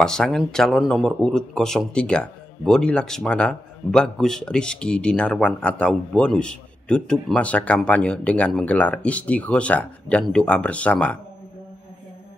pasangan calon nomor urut 03 Bodi Laksmana Bagus Rizky Dinarwan atau Bonus tutup masa kampanye dengan menggelar istighosa dan doa bersama.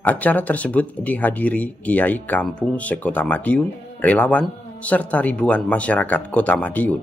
Acara tersebut dihadiri Kiai Kampung Sekota Madiun, relawan, serta ribuan masyarakat kota Madiun.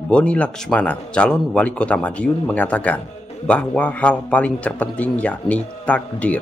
Boni Laksmana, calon wali kota Madiun mengatakan bahwa hal paling terpenting yakni takdir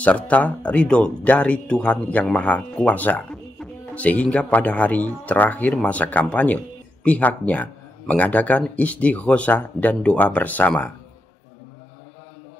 serta ridho dari Tuhan Yang Maha Kuasa. Sehingga pada hari terakhir masa kampanye, pihaknya mengadakan istighosa dan doa bersama.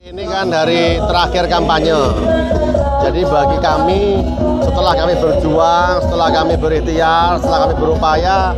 Ini kan hari terakhir kampanye. Jadi bagi kami setelah kami berjuang, setelah kami berikhtiar, setelah kami berupaya,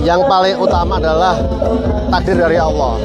yang paling utama adalah takdir dari Allah,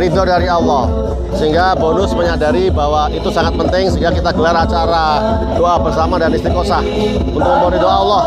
ridho dari Allah. Sehingga bonus menyadari bahwa itu sangat penting sehingga kita gelar acara doa bersama dan istiqosah untuk memohon doa Allah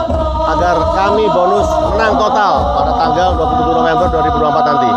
agar kami bonus menang total pada tanggal 27 November 2024 nanti.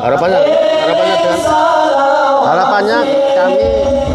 Harapannya, harapannya dengan harapannya kami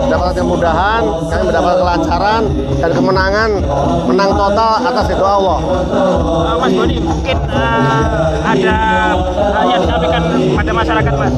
mendapatkan kemudahan, kami mendapat kelancaran dan kemenangan menang total atas itu Allah. Uh, Mas Boni, mungkin uh, ada hal yang disampaikan pada masyarakat Mas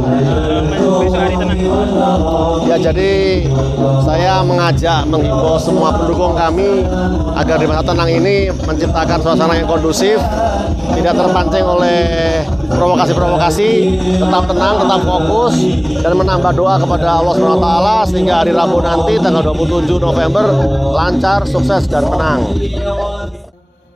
besok hari tenang. Ya jadi saya mengajak menghimbau semua pendukung kami agar di masa tenang ini menciptakan suasana yang kondusif, tidak terpancing oleh provokasi-provokasi, tetap tenang, tetap fokus dan menambah doa kepada Allah SWT sehingga hari Rabu nanti tanggal 27 November lancar, sukses dan menang.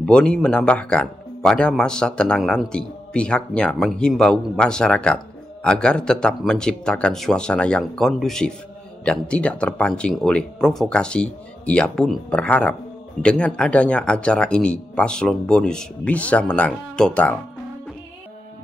Boni menambahkan, pada masa tenang nanti pihaknya menghimbau masyarakat agar tetap menciptakan suasana yang kondusif dan tidak terpancing oleh provokasi. Ia pun berharap dengan adanya acara ini paslon bonus bisa menang total.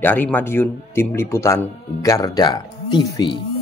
Dari Madiun, tim liputan Garda TV.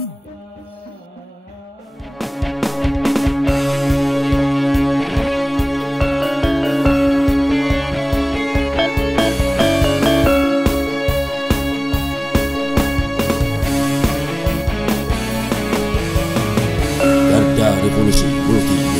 Multi, multi.